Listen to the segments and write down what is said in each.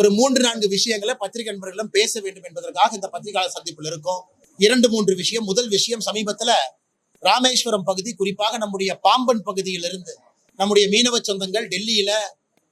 ஒரு மூன்று நான்கு விஷயங்களை பத்திரிகை நண்பர்களும் பேச வேண்டும் என்பதற்காக இந்த பத்திரிகையாளர் சந்திப்பில் இருக்கும். இரண்டு மூன்று விஷயம். முதல் விஷயம் சமீபத்துல ராமேஸ்வரம் பகுதி குறிப்பாக நம்முடைய பாம்பன் பகுதியிலிருந்து நம்முடைய மீனவ சொந்தங்கள் டெல்லியில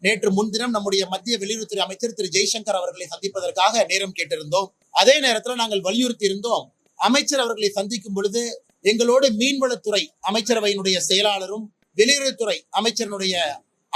நேற்று முன்தினம் நம்முடைய மத்திய வெளியுறவுத்துறை அமைச்சர் திரு ஜெய்சங்கர் அவர்களை சந்திப்பதற்காக நேரம் கேட்டிருந்தோம். அதே நேரத்தில் நாங்கள் வலியுறுத்தி இருந்தோம். அமைச்சர் அவர்களை சந்திக்கும் பொழுது எங்களோடு மீன்வளத்துறை அமைச்சரவையினுடைய செயலாளரும் வெளியுறவுத்துறை அமைச்சரனுடைய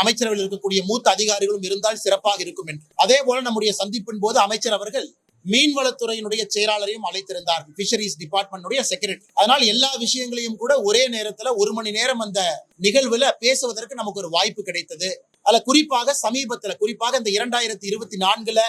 அமைச்சரவையில் இருக்கக்கூடிய மூத்த அதிகாரிகளும் இருந்தால் சிறப்பாக இருக்கும் என்று. அதே போல நம்முடைய சந்திப்பின் போது அமைச்சர் அவர்கள் மீன்வளத்துறையினுடைய செயலாளரையும் அழைத்திருந்தார். பிஷரிஸ் டிபார்ட்மெண்டுடைய செக்ரட்டரி அதனால் எல்லா விஷயங்களையும் கூட ஒரே நேரத்துல ஒரு மணி நேரம் அந்த நிகழ்வுல பேசுவதற்கு நமக்கு ஒரு வாய்ப்பு கிடைத்தது. அதுல குறிப்பாக சமீபத்துல குறிப்பாக இந்த இரண்டாயிரத்தி இருபத்தி நான்குல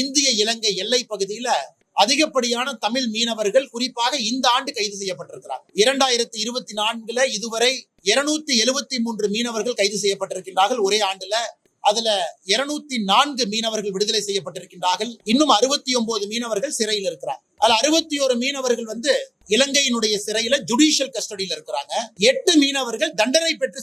இந்திய இலங்கை எல்லை பகுதியில அதிகப்படியான தமிழ் மீனவர்கள் குறிப்பாக இந்த ஆண்டு கைது செய்யப்பட்டிருக்கிறார். இரண்டாயிரத்தி இருபத்தி நான்குல இதுவரை இருநூத்தி எழுபத்தி மூன்று மீனவர்கள் கைது செய்யப்பட்டிருக்கின்றார்கள். ஒரே ஆண்டுல அதுல இருநூத்தி நான்கு மீனவர்கள் விடுதலை செய்யப்பட்டிருக்கின்றார்கள். இன்னும் அறுபத்தி ஒன்பது மீனவர்கள் சிறையில் இருக்கிறார். அதுல அறுபத்தி ஒரு மீனவர்கள் வந்து இலங்கையினுடைய சிறையில ஜுடிஷியல் கஸ்டடியில இருக்கிறாங்க. எட்டு மீனவர்கள் தண்டனை பெற்று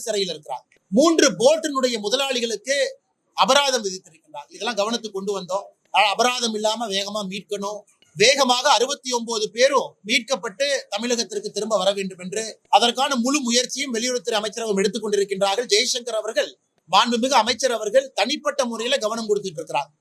சிறையில் இருக்கிறாங்க. மூன்று போட்டினுடைய முதலாளிகளுக்கு அபராதம் விதித்திருக்கின்றார். இதெல்லாம் கவனத்துக்கு கொண்டு வந்தோம். அபராதம் இல்லாம வேகமா மீட்கணும். வேகமாக அறுபத்தி ஒன்பது பேரும் மீட்கப்பட்டு தமிழகத்திற்கு திரும்ப வர வேண்டும் என்று அதற்கான முழு முயற்சியும் வெளியுறவுத்துறை அமைச்சரகம் எடுத்துக் கொண்டிருக்கின்றார்கள். ஜெய்சங்கர் அவர்கள் மாண்புமிகு அமைச்சர் அவர்கள் தனிப்பட்ட முறையில கவனம் கொடுத்துட்டு இருக்கிறாங்க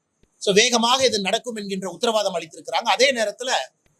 சோ வேகமாக இது நடக்கும் என்கின்ற உத்தரவாதம் அளித்திருக்கிறாங்க. அதே நேரத்துல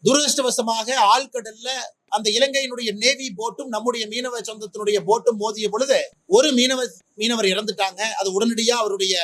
துரதிருஷ்டவசமாக ஆழ்கடல்ல அந்த இலங்கையினுடைய நேவி போட்டும் நம்முடைய மீனவ சொந்தத்தினுடைய போட்டும் மோதிய பொழுது ஒரு மீனவ மீனவர் இறந்துட்டாங்க. அது உடனடியா அவருடைய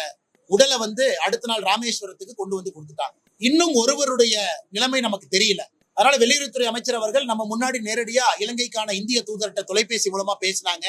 உடலை வந்து அடுத்த நாள் ராமேஸ்வரத்துக்கு கொண்டு வந்து கொடுத்துட்டாங்க. இன்னும் ஒருவருடைய நிலைமை நமக்கு தெரியல. அதனால வெளியுறவுத்துறை அமைச்சர் அவர்கள் நம்ம முன்னாடி நேரடியா இலங்கைக்கான இந்திய தூதர்கிட்ட தொலைபேசி மூலமா பேசினாங்க.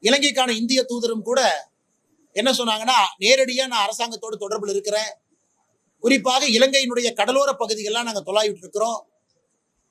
இலங்கைக்கான இந்திய தூதரும் கூட என்ன சொன்னாங்கன்னா நேரடியா நான் அரசாங்கத்தோடு தொடர்பில் இருக்கிறேன். குறிப்பாக இலங்கையினுடைய கடலோர பகுதிகள்லாம் நாங்கள் தொலாவிட்டு இருக்கிறோம்.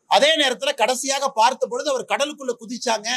அதே நேரத்தில் கடைசியாக பார்த்த பொழுது அவர் கடலுக்குள்ள குதிச்சாங்க.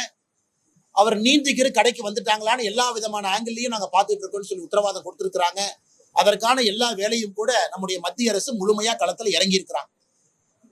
அவர் நீந்திக்கிற கடைக்கு வந்துட்டாங்களான்னு எல்லா விதமான ஆங்கிள்லையும் நாங்கள் பார்த்துட்டு இருக்கோம்னு சொல்லி உத்தரவாதம் கொடுத்துருக்குறாங்க. அதற்கான எல்லா வேலையும் கூட நம்முடைய மத்திய அரசு முழுமையா களத்துல இறங்கி இருக்கிறாங்க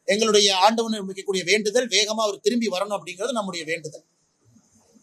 எங்களுடைய ஆண்டவன் வைக்கக்கூடிய வேண்டுதல் வேகமா அவர் திரும்பி வரணும் அப்படிங்கிறது நம்முடைய வேண்டுதல்.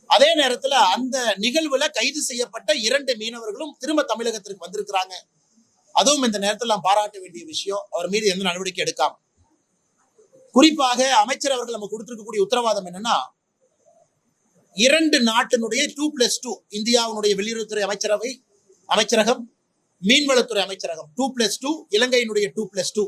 அதே நேரத்துல அந்த நிகழ்வுல கைது செய்யப்பட்ட இரண்டு மீனவர்களும் திரும்ப தமிழகத்திற்கு வந்திருக்கிறாங்க. அதுவும் இந்த நேரத்தில் நாம் பாராட்ட வேண்டிய விஷயம். அவர் மீது எந்த நடவடிக்கை எடுக்காம. குறிப்பாக அமைச்சர் அவர்கள் நம்ம கொடுத்திருக்கக்கூடிய உத்தரவாதம் என்னன்னா இரண்டு நாட்டினுடைய டூ பிளஸ் டூ இந்தியாவினுடைய வெளியுறவுத்துறை அமைச்சரவை அமைச்சரகம் மீன்வளத்துறை அமைச்சரகம். டூ பிளஸ் டூ இலங்கையினுடைய டூ பிளஸ் டூ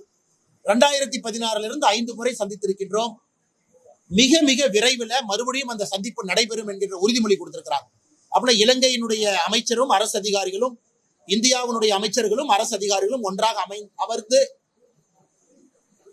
ரெண்டாயிரத்தி பதினாறுல இருந்து ஐந்து முறை சந்தித்திருக்கின்றோம். மிக மிக விரைவில் மறுபடியும் அந்த சந்திப்பு நடைபெறும் என்கின்ற உறுதிமொழி கொடுத்திருக்கிறாங்க அப்படின்னா இலங்கையினுடைய அமைச்சரும் அரசு அதிகாரிகளும் இந்தியாவினுடைய அமைச்சர்களும் அரசு அதிகாரிகளும் ஒன்றாக அமை அமர்ந்து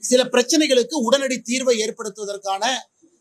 சில பிரச்சனைகளுக்கு உடனடி தீர்வை ஏற்படுத்துவதற்கான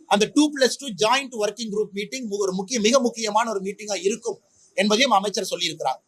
அந்த two plus two joint working group meeting ஒரு முக்கிய மிக முக்கியமான ஒரு மீட்டிங்கா இருக்கும் என்பதையும் அமைச்சர் சொல்லியிருக்கிறார்.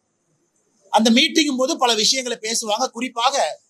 அந்த மீட்டிங் போது பல விஷயங்களை பேசுவாங்க. குறிப்பாக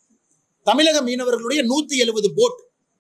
தமிழக மீனவர்களுடைய நூத்தி எழுபது போட்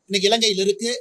இன்னைக்கு இலங்கையில் இருக்கு.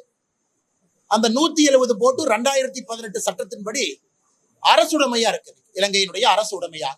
அந்த நூத்தி எழுபது போட்டு ரெண்டாயிரத்தி பதினெட்டு சட்டத்தின்படி அரசுடைமையா இருக்கு. இலங்கையினுடைய அரசு உடைமையா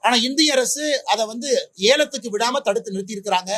ஆனா இந்திய அரசு அதை வந்து ஏலத்துக்கு விடாம தடுத்து நிறுத்தி இருக்கிறாங்க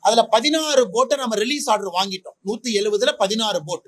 அதுல பதினாறு போட்டை நம்ம ரிலீஸ் ஆர்டர் வாங்கிட்டோம். நூத்தி எழுபதுல பதினாறு போட்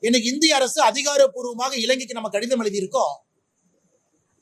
இன்னைக்கு இந்திய அரசு அதிகாரப்பூர்வமாக இலங்கைக்கு நம்ம கடிதம் எழுதியிருக்கோம்.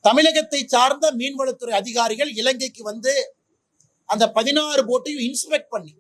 தமிழகத்தை சார்ந்த மீன்வளத்துறை அதிகாரிகள் இலங்கைக்கு வந்து அந்த பதினாறு போட்டையும் இன்ஸ்பெக்ட் பண்ணி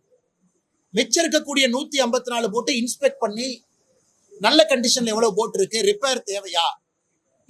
மிச்சம் இருக்கக்கூடிய நூத்தி ஐம்பத்தி நாலு போட்டை இன்ஸ்பெக்ட் பண்ணி நல்ல கண்டிஷன்ல எவ்வளவு போட் இருக்கு ரிப்பேர் தேவையா?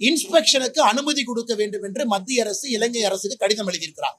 இன்ஸ்பெக்ஷனுக்கு அனுமதி கொடுக்க வேண்டும் என்று மத்திய அரசு இலங்கை அரசுக்கு கடிதம் எழுதியிருக்கிறார்.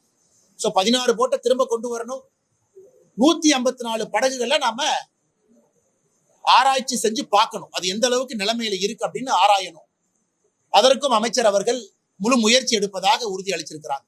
ஸோ பதினாறு போட்டை திரும்ப கொண்டு வரணும். நூத்தி ஐம்பத்தி நாலு படகுகளை நாம ஆராய்ச்சி செஞ்சு பார்க்கணும். அது எந்த அளவுக்கு நிலைமையில இருக்கு அப்படின்னு ஆராயணும். அதற்கும் அமைச்சர் அவர்கள் முழு முயற்சி எடுப்பதாக உறுதி அளிச்சிருக்கிறாங்க.